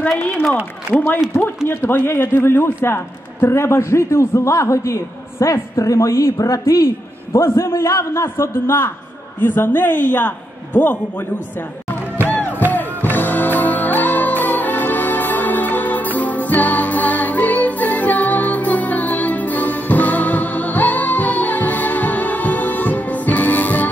Україно, у майбутнє твоє я дивлюся. Треба жити у злагоді, сестри мої, брати, бо земля в нас одна, і за неї я Богу молюся.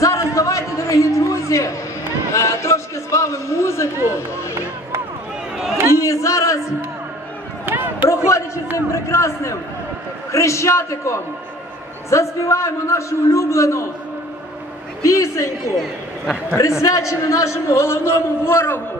Зараз давайте, дорогі друзі, е, трошки збавимо музику. І зараз, проходячи цим прекрасним хрещатиком, заспіваємо нашу улюблену пісеньку, присвячену нашому головному ворогу.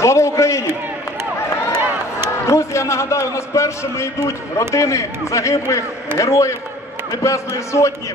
Слава Україні! Друзі, я нагадаю, у нас першими йдуть родини загиблих героїв Небесної Сотні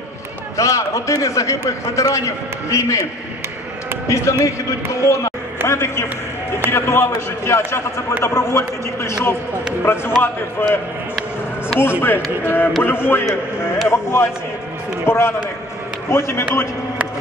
та родини загиблих ветеранів війни. Після них йдуть колона медиків, які рятували життя. Часто це були добровольці, ті, хто йшов працювати в служби е, польової е, евакуації поранених. Потім йдуть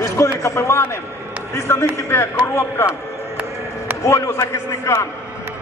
військові капелани. Після них іде коробка волю захисникам.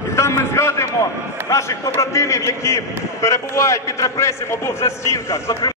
І там ми згадуємо наших побратимів, які перебувають під репресіями або в застінках. Зокрема,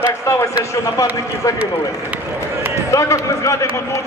так сталося, що нападники загинули. Також ми згадуємо тут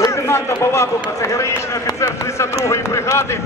лейтенанта Балабуха, це героїчний офіцер 32-ї бригади,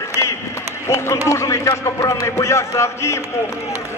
який був контужений, тяжко поранений в боях за Авдіївку.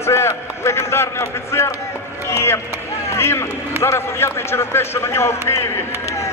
Це легендарний офіцер, і він зараз ув'язнений через те, що на нього в Києві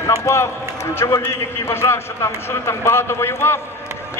напав чоловік, який вважав, що там що там багато воював.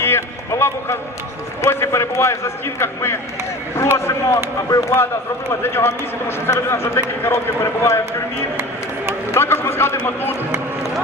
І Балабуха досі перебуває за стінках. Ми просимо, аби влада зробила для нього амністію, тому що ця людина вже декілька років перебуває в тюрмі. Також ми згадуємо тут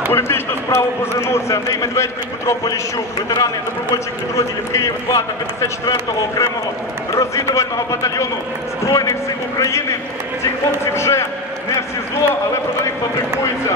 політичну справу Бузину. Це Андрій Медведько і Петро Поліщук, ветерани добровольчих підрозділів Київ 2 та 54-го окремого розвідувального батальйону Збройних сил України. Ці хлопці вже не в СІЗО, але проти них фабрикуються.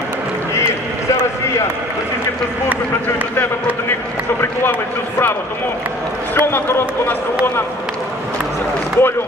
Вся Росія, російські спецслужби працюють до тебе, проти них сфабрикували цю справу. Тому сьома коробка у нас колона з болю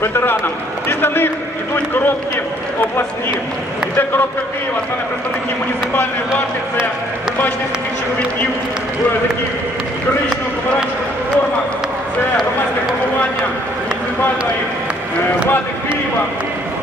ветеранам. Після них йдуть коробки обласні. Іде коробка Києва, саме представники муніципальної варти. Це ви бачите таких чоловіків в таких коричнево-помаранчевих формах. Це громадське формування муніципальної е, влади Києва.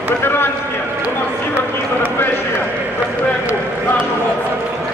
Ветеранське, воно всі роки забезпечує безпеку нашого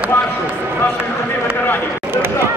маршу, наших родин ветеранів. Держава.